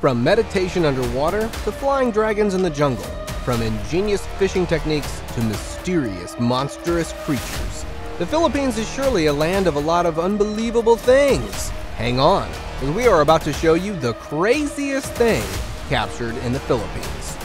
From meditation underwater to flying dragons in the jungle, from ingenious fishing techniques to mysterious, monstrous creatures. The Philippines is surely a land of a lot of unbelievable things. Hang on, as we are about to show you the craziest thing captured in the Philippines.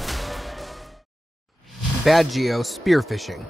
Bajau Spearfishing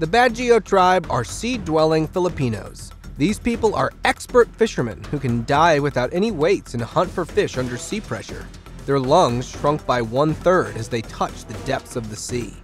The Bajau tribe are sea-dwelling Filipinos. These people are expert fishermen who can dive without any weights and hunt for fish under sea pressure. Their lungs shrunk by one-third as they touch the depths of the sea.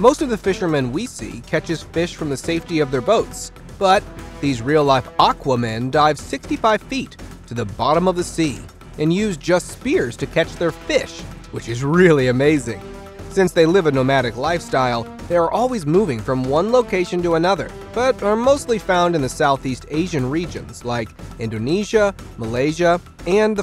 Most of the fishermen we see catches fish from the safety of their boats, but these real-life aquamen dive 65 feet to the bottom of the sea and use just spears to catch their fish, which is really amazing. Since they live a nomadic lifestyle, they are always moving from one location to another, but are mostly found in the Southeast Asian regions like Indonesia, Malaysia, and the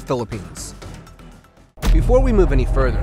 Philippines. Before we move any further,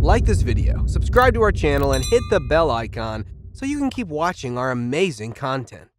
like this video, subscribe to our channel, and hit the bell icon so you can keep watching our amazing content.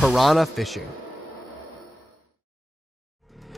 Piranha Fishing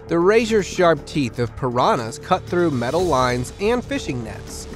The razor-sharp teeth of piranhas cut through metal lines and fishing nets.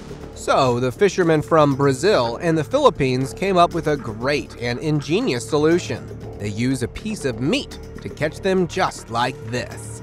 So, the fishermen from Brazil and the Philippines came up with a great and ingenious solution. They use a piece of meat to catch them just like this.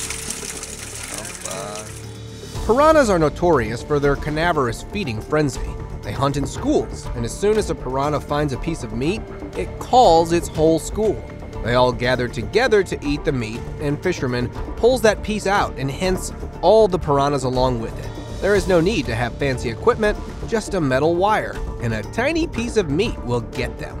Piranhas are notorious for their carnivorous feeding frenzy. They hunt in schools, and as soon as a piranha finds a piece of meat, it calls its whole school. They all gather together to eat the meat, and fisherman pulls that piece out and hence all the piranhas along with it. There is no need to have fancy equipment, just a metal wire, and a tiny piece of meat will get them.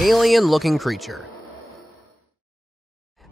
Alien looking creature.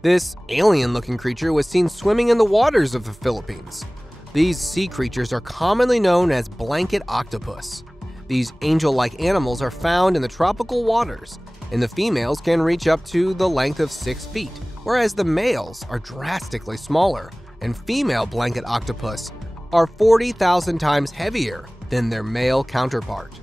This alien looking creature was seen swimming in the waters of the Philippines. These sea creatures are commonly known as blanket octopus. These angel like animals are found in the tropical waters, and the females can reach up to the length of 6 feet, whereas the males are drastically smaller, and female blanket octopus are 40,000 times heavier than their male counterpart.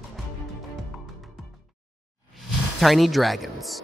Tiny dragons.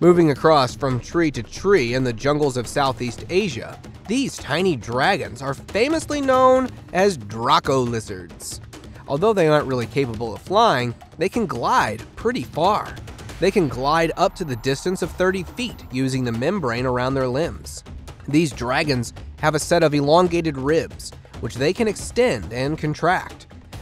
Moving across from tree to tree in the jungles of Southeast Asia, these tiny dragons are famously known as Draco lizards. Although they aren't really capable of flying, they can glide pretty far. They can glide up to the distance of 30 feet using the membrane around their limbs. These dragons have a set of elongated ribs, which they can extend and contract.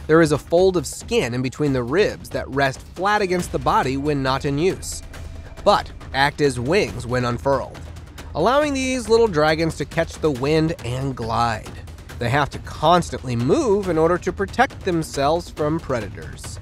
There is a fold of skin in between the ribs that rest flat against the body when not in use, but act as wings when unfurled, allowing these little dragons to catch the wind and glide. They have to constantly move in order to protect themselves from predators.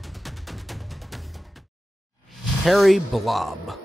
Hairy Blob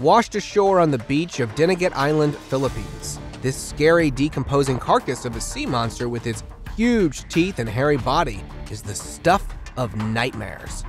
Washed ashore on the beach of Dinagat Island, Philippines, this scary decomposing carcass of a sea monster with its huge teeth and hairy body is the stuff of nightmares.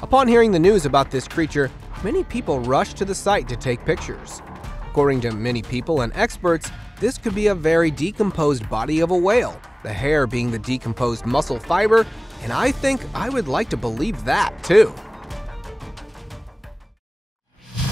Upon hearing the news about this creature, many people rushed to the site to take pictures. According to many people and experts, this could be a very decomposed body of a whale, the hair being the decomposed muscle fiber, and I think I would like to believe that too.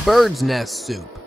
Bird's Nest Soup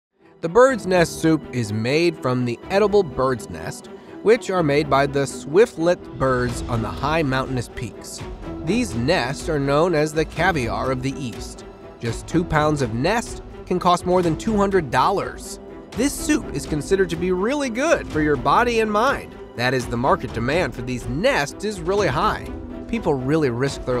The bird's nest soup is made from the edible bird's nest, which are made by the swiftlet birds on the high mountainous peaks. These nests are known as the caviar of the East. Just two pounds of nest can cost more than $200. This soup is considered to be really good for your body and mind. That is, the market demand for these nests is really high. People really risk their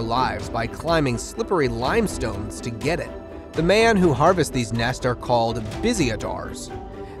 lives by climbing slippery limestones to get it. The man who harvests these nests are called biziatars.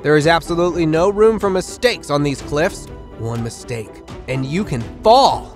There is absolutely no room for mistakes on these cliffs. One mistake, and you can fall.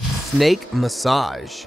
Snake Massage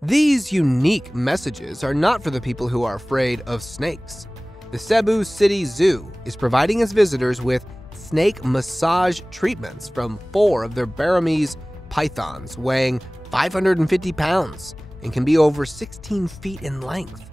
These unique messages are not for the people who are afraid of snakes. The Cebu City Zoo is providing its visitors with snake massage treatments from four of their Burmese pythons weighing 550 pounds and can be over 16 feet in length.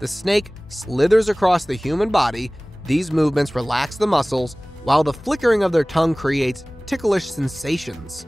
The snake slithers across the human body. These movements relax the muscles, while the flickering of their tongue creates ticklish sensations.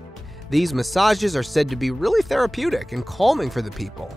These massages are said to be really therapeutic and calming for the people.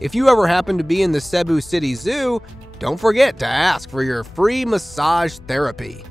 If you ever happen to be in the Cebu City Zoo, don't forget to ask for your free massage therapy.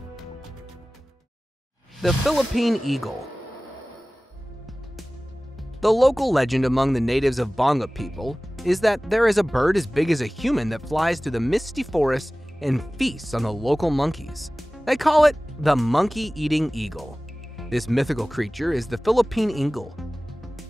The Philippine Eagle The local legend among the natives of Bonga people is that there is a bird as big as a human that flies through the misty forest and feasts on the local monkeys. They call it the monkey-eating eagle. This mythical creature is the Philippine eagle,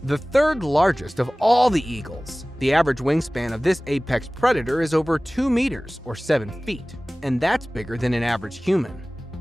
the third largest of all the eagles. The average wingspan of this apex predator is over 2 meters or 7 feet, and that's bigger than an average human.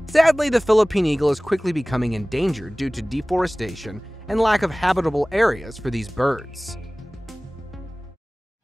Sadly, the Philippine eagle is quickly becoming endangered due to deforestation and lack of habitable areas for these birds.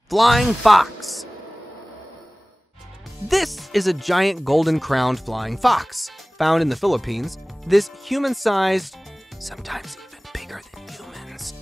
Flying Fox This is a giant golden-crowned flying fox. Found in the Philippines, this human-sized, sometimes even bigger than humans,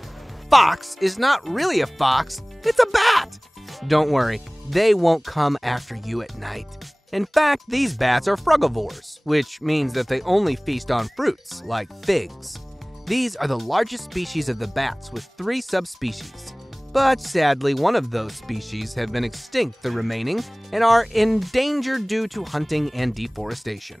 fox is not really a fox, it's a bat! Don't worry, they won't come after you at night. In fact, these bats are frugivores, which means that they only feast on fruits, like figs. These are the largest species of the bats with three subspecies. But sadly, one of those species have been extinct, the remaining, and are endangered due to hunting and deforestation.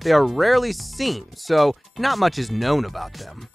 They are rarely seen, so not much is known about them.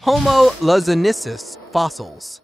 Homo luzonensis fossils.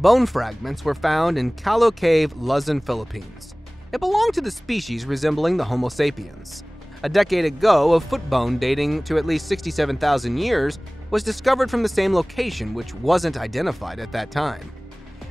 Bone fragments were found in Callao Cave, Luzon, Philippines. It belonged to the species resembling the Homo sapiens. A decade ago, a foot bone dating to at least 67,000 years was discovered from the same location, which wasn't identified at that time.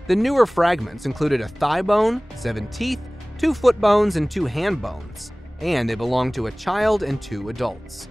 The newer fragments included a thigh bone, seven teeth, two foot bones, and two hand bones, and they belonged to a child and two adults.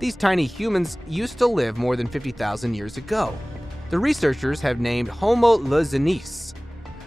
These tiny humans used to live more than 50,000 years ago. The researchers have named Homo luzonensis.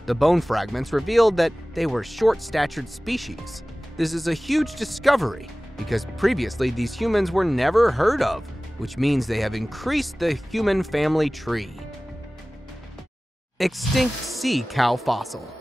The bone fragments revealed that they were short-statured species. This is a huge discovery because previously these humans were never heard of, which means they have increased the human family tree. Extinct sea cow fossil.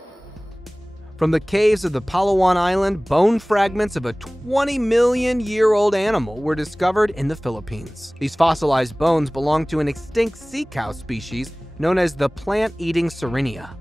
From the caves of the Palawan Island, bone fragments of a 20 million year old animal were discovered in the Philippines. These fossilized bones belong to an extinct sea cow species known as the plant eating Sirenia.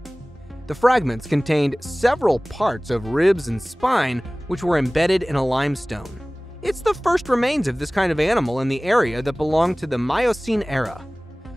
The fragments contained several parts of ribs and spine which were embedded in a limestone. It's the first remains of this kind of animal in the area that belonged to the Miocene era.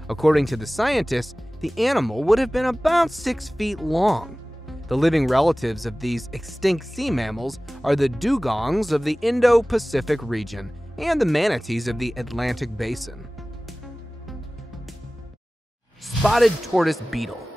According to the scientists, the animal would have been about 6 feet long. The living relatives of these extinct sea mammals are the dugongs of the Indo-Pacific region and the manatees of the Atlantic basin. Spotted tortoise beetle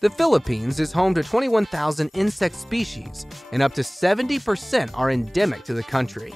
The Philippines is home to 21,000 insect species, and up to 70% are endemic to the country.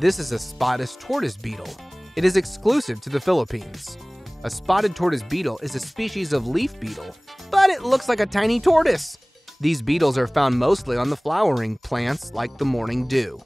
This is a spotted tortoise beetle. It is exclusive to the Philippines. A spotted tortoise beetle is a species of leaf beetle, but it looks like a tiny tortoise. These beetles are found mostly on the flowering plants like the morning dew.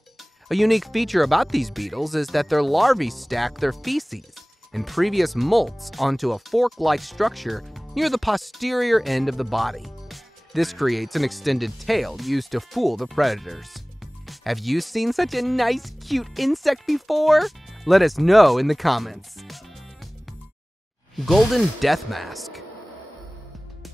A unique feature about these beetles is that their larvae stack their feces and previous molts onto a fork-like structure near the posterior end of the body. This creates an extended tail used to fool the predators. Have you seen such a nice, cute insect before? Let us know in the comments. Golden Death Mask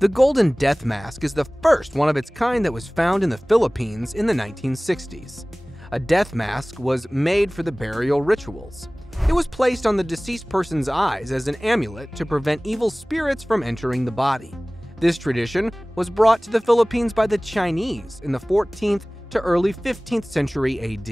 The Golden Death Mask is the first one of its kind that was found in the Philippines in the 1960s. A death mask was made for the burial rituals. It was placed on the deceased person's eyes as an amulet to prevent evil spirits from entering the body. This tradition was brought to the Philippines by the Chinese in the 14th to early 15th century AD.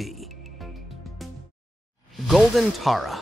Golden Tara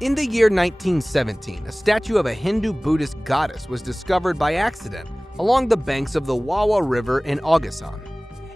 in the year 1917, a statue of a Hindu Buddhist goddess was discovered by accident along the banks of the Wawa River in Agusan.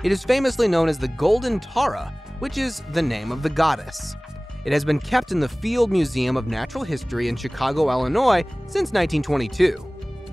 It is famously known as the Golden Tara, which is the name of the goddess. It has been kept in the Field Museum of Natural History in Chicago, Illinois since 1922.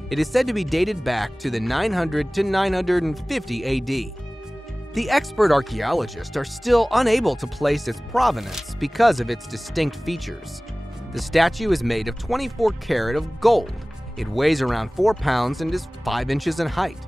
It is said to be dated back to the 900 to 950 AD. The expert archaeologists are still unable to place its provenance because of its distinct features. The statue is made of 24 karat of gold. It weighs around 4 pounds and is 5 inches in height.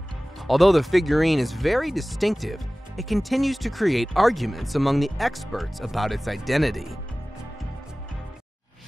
Although the figurine is very distinctive, it continues to create arguments among the experts about its identity.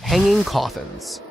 Hanging coffins.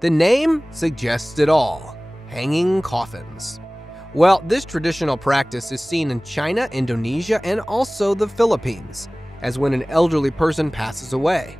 The name suggests it all hanging coffins. Well, this traditional practice is seen in China, Indonesia, and also the Philippines, as when an elderly person passes away.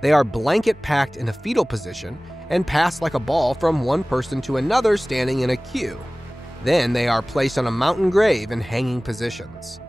They are blanket packed in a fetal position and pass like a ball from one person to another standing in a queue. Then they are placed on a mountain grave in hanging positions.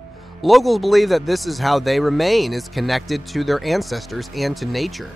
Locals believe that this is how they remain is connected to their ancestors and to nature.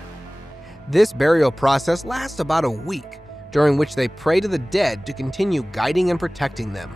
This burial process lasts about a week, during which they pray to the dead to continue guiding and protecting them.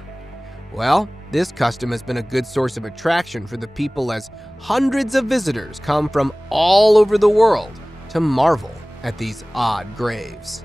Well, this custom has been a good source of attraction for the people as hundreds of visitors come from all over the world to marvel at these odd graves.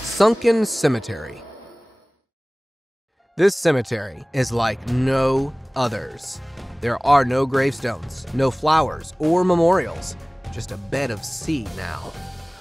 Sunken Cemetery This cemetery is like no others. There are no gravestones, no flowers, or memorials, just a bed of sea now.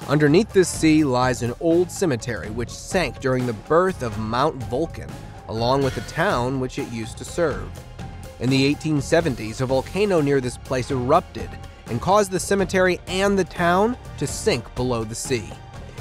Underneath this sea lies an old cemetery which sank during the birth of Mount Vulcan, along with the town which it used to serve. In the 1870s, a volcano near this place erupted and caused the cemetery and the town to sink below the sea.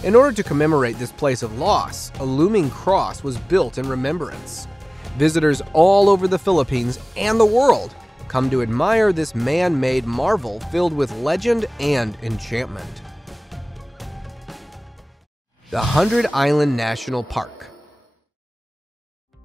In order to commemorate this place of loss, a looming cross was built in remembrance. Visitors all over the Philippines and the world come to admire this man made marvel filled with legend and enchantment. The Hundred Island National Park.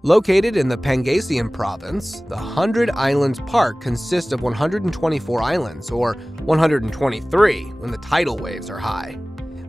Located in the Pangasinan province, the Hundred Islands Park consists of 124 islands, or 123 when the tidal waves are high.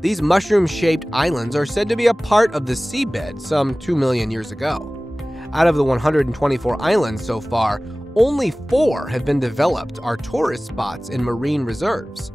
These mushroom shaped islands are said to be a part of the seabed some 2 million years ago. Out of the 124 islands so far, only four have been developed are tourist spots and marine reserves.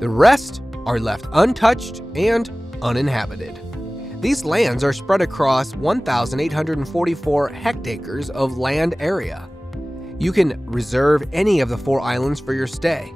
The rest are left untouched and uninhabited. These lands are spread across 1,844 hectares of land area. You can reserve any of the four islands for your stay.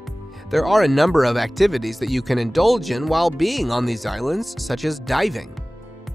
There are a number of activities that you can indulge in while being on these islands, such as diving.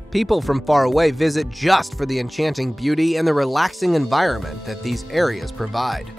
People from far away visit just for the enchanting beauty and the relaxing environment that these areas provide.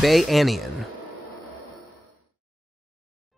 Bayanihan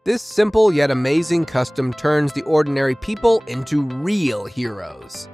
This simple yet amazing custom turns the ordinary people into real heroes.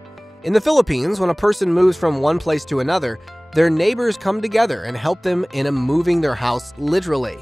In the Philippines, when a person moves from one place to another, their neighbors come together and help them in moving their house literally.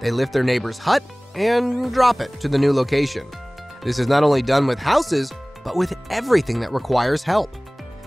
They lift their neighbor's hut and drop it to the new location. This is not only done with houses, but with everything that requires help.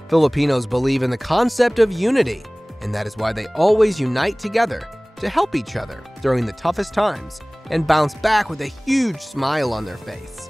Filipinos believe in the concept of unity, and that is why they always unite together to help each other during the toughest times and bounce back with a huge smile on their face.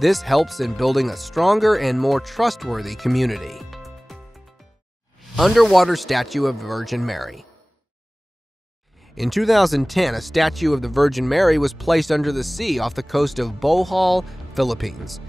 This helps in building a stronger and more trustworthy community. Underwater statue of Virgin Mary. In 2010, a statue of the Virgin Mary was placed under the sea off the coast of Bohol, Philippines,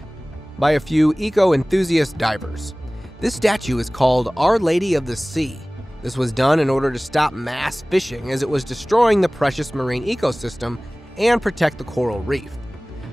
by a few eco enthusiast divers. This statue is called Our Lady of the Sea. This was done in order to stop mass fishing as it was destroying the precious marine ecosystem and protect the coral reef.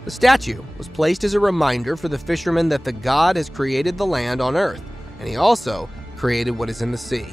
The statue was placed as a reminder for the fishermen that the God has created the land on earth, and he also created what is in the sea.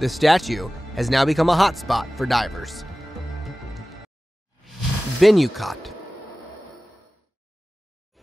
This statue has now become a hotspot for divers. Binukot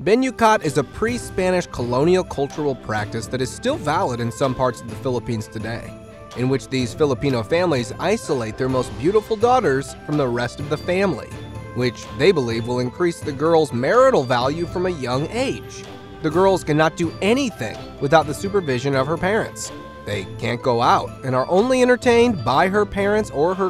Binukot is a pre-Spanish colonial cultural practice that is still valid in some parts of the Philippines today, in which these Filipino families isolate their most beautiful daughters from the rest of the family, which they believe will increase the girl's marital value from a young age. The girls cannot do anything without the supervision of her parents, they can't go out and are only entertained by her parents or her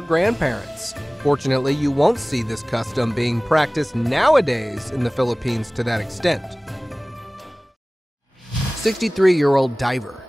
grandparents. Fortunately, you won't see this custom being practiced nowadays in the Philippines to that extent. 63 year old diver.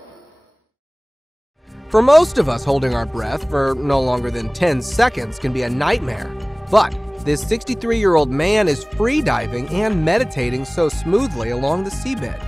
For most of us, holding our breath for no longer than 10 seconds can be a nightmare. But this 63 year old man is free diving and meditating so smoothly along the seabed.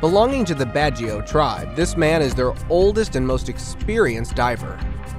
Belonging to the Bajau tribe, this man is their oldest and most experienced diver.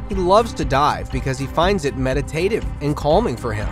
He loves to dive because he finds it meditative and calming for him.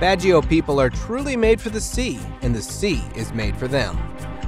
Bajau people are truly made for the sea, and the sea is made for them.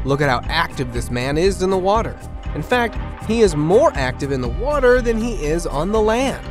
Look at how active this man is in the water. In fact, he is more active in the water than he is on the land.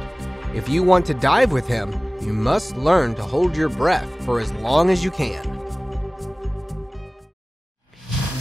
If you want to dive with him, you must learn to hold your breath for as long as you can.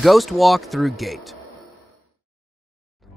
Ghost Walk Through Gate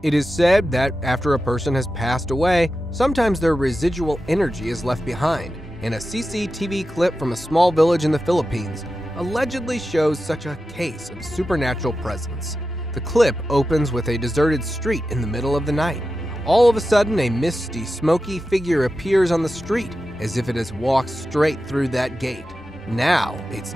It is said that after a person has passed away, sometimes their residual energy is left behind, and a CCTV clip from a small village in the Philippines allegedly shows such a case of supernatural presence. The clip opens with a deserted street in the middle of the night. All of a sudden, a misty, smoky figure appears on the street as if it has walked straight through that gate. Now, it's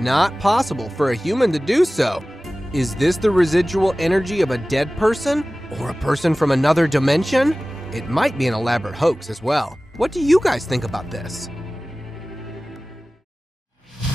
not possible for a human to do so. Is this the residual energy of a dead person? Or a person from another dimension? It might be an elaborate hoax as well. What do you guys think about this?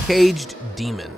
Caged Demon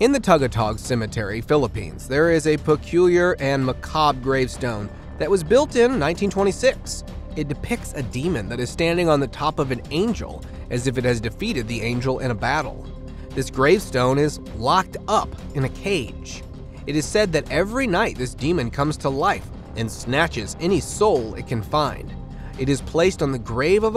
In the Tugatog Cemetery, Philippines, there is a peculiar and macabre gravestone that was built in 1926. It depicts a demon that is standing on the top of an angel as if it has defeated the angel in a battle. This gravestone is locked up in a cage. It is said that every night this demon comes to life and snatches any soul it can find. It is placed on the grave of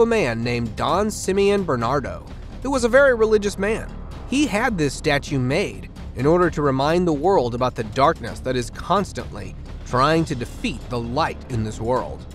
a man named Don Simeon Bernardo, who was a very religious man. He had this statue made in order to remind the world about the darkness that is constantly trying to defeat the light in this world.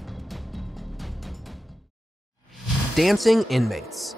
Dancing inmates.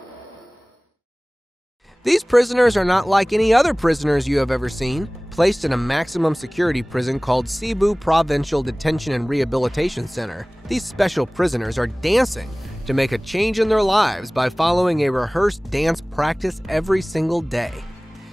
These prisoners are not like any other prisoners you have ever seen, placed in a maximum security prison called Cebu Provincial Detention and Rehabilitation Center. These special prisoners are dancing to make a change in their lives by following a rehearsed dance practice every single day.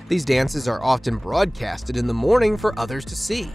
These dances are often broadcasted in the morning for others to see.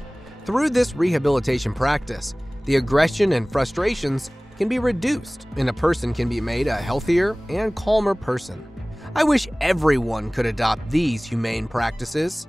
Through this rehabilitation practice, the aggression and frustrations can be reduced and a person can be made a healthier and calmer person. I wish everyone could adopt these humane practices.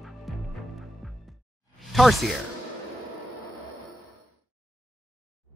Tarsier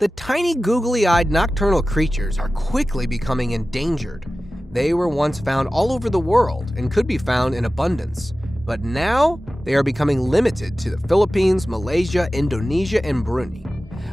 the tiny googly eyed nocturnal creatures are quickly becoming endangered. They were once found all over the world and could be found in abundance, but now they are becoming limited to the Philippines, Malaysia, Indonesia, and Brunei.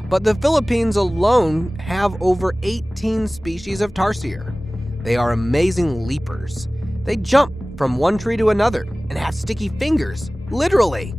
But the Philippines alone have over 18 species of tarsier. They are amazing leapers. They jump from one tree to another and have sticky fingers, literally.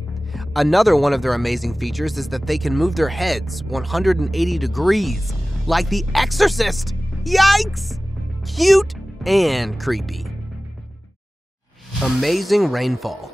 Another one of their amazing features is that they can move their heads 180 degrees, like The Exorcist! Yikes! Cute and creepy. Amazing rainfall.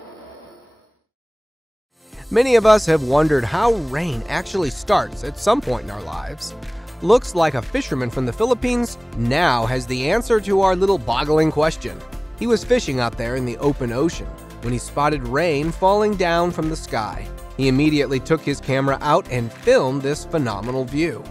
Many of us have wondered how rain actually starts at some point in our lives. Looks like a fisherman from the Philippines now has the answer to our little boggling question. He was fishing out there in the open ocean when he spotted rain falling down from the sky. He immediately took his camera out and filmed this phenomenal view.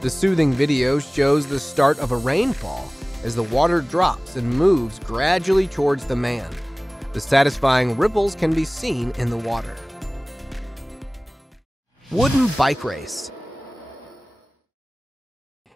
The soothing video shows the start of a rainfall as the water drops and moves gradually towards the man. The satisfying ripples can be seen in the water. Wooden Bike Race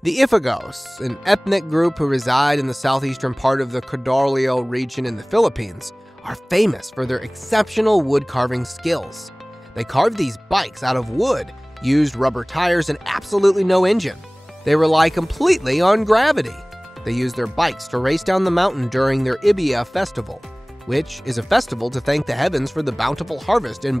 the Ifugaos, an ethnic group who reside in the southeastern part of the Cordillera region in the Philippines, are famous for their exceptional wood carving skills. They carved these bikes out of wood, used rubber tires, and absolutely no engine. They rely completely on gravity. They use their bikes to race down the mountain during their Imbayah festival, which is a festival to thank the heavens for the bountiful harvest in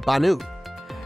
Banaue.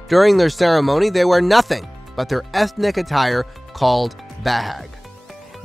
During their ceremony, they wear nothing but their ethnic attire called bahag.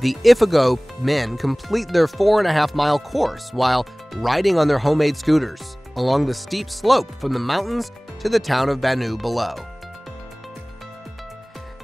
The Ifugao men complete their four and a half mile course while riding on their homemade scooters along the steep slope from the mountains to the town of Banaue below.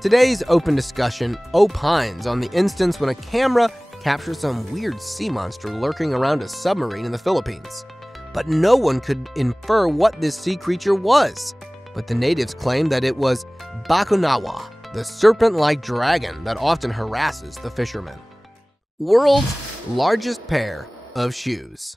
Today's open discussion opines on the instance when a camera captures some weird sea monster lurking around a submarine in the Philippines. But no one could infer what this sea creature was. But the natives claimed that it was Bakunawa, the serpent like dragon that often harasses the fishermen. World's largest pair of shoes.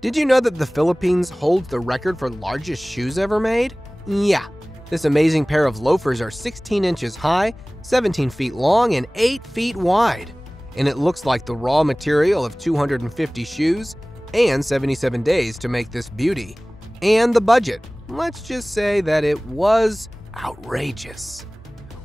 Did you know that the Philippines holds the record for largest shoes ever made? Yeah, this amazing pair of loafers are 16 inches high, 17 feet long, and 8 feet wide. And it looks like the raw material of 250 shoes and 77 days to make this beauty. And the budget. Let's just say that it was outrageous.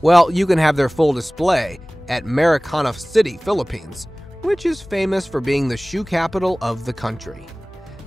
Well, you can have their full display at Marikina City, Philippines, which is famous for being the shoe capital of the country.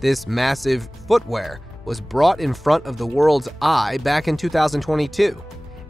This massive footwear was brought in front of the world's eye back in 2022,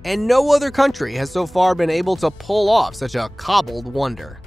and no other country has so far been able to pull off such a cobbled wonder.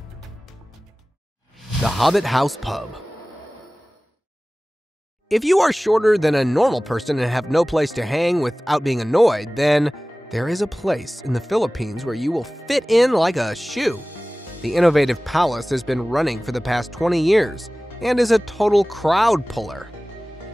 The Hobbit House Pub If you are shorter than a normal person and have no place to hang without being annoyed, then there is a place in the Philippines where you will fit in like a shoe. The innovative palace has been running for the past 20 years and is a total crowd puller.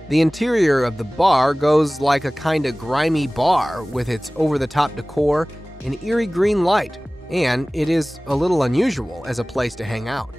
The interior of the bar goes like a kinda grimy bar with its over the top decor and eerie green light, and it is a little unusual as a place to hang out.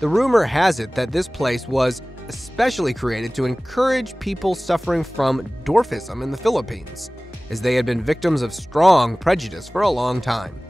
The rumor has it that this place was especially created to encourage people suffering from dwarfism in the Philippines as they had been victims of strong prejudice for a long time.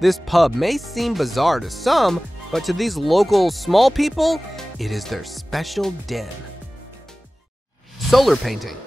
This pub may seem bizarre to some, but to these local small people, it is their special den. Solar painting.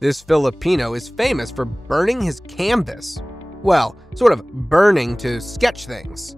This Filipino is famous for burning his canvas. Well, sort of burning to sketch things.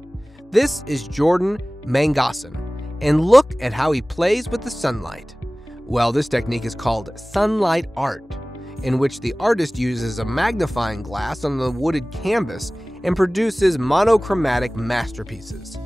This is Jordan Mang-osan, and look at how he plays with the sunlight. Well, this technique is called sunlight art, in which the artist uses a magnifying glass on the wooded canvas and produces monochromatic masterpieces.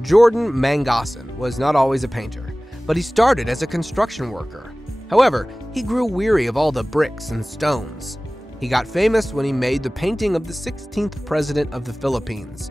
Jordan Mang-osan was not always a painter, but he started as a construction worker. However, he grew weary of all the bricks and stones. He got famous when he made the painting of the 16th president of the Philippines,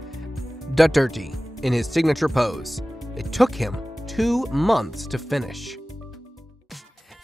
Duterte, in his signature pose. It took him two months to finish.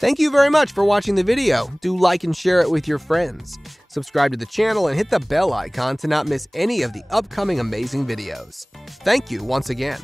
Thank you very much for watching the video. Do like and share it with your friends. Subscribe to the channel and hit the bell icon to not miss any of the upcoming amazing videos. Thank you once again.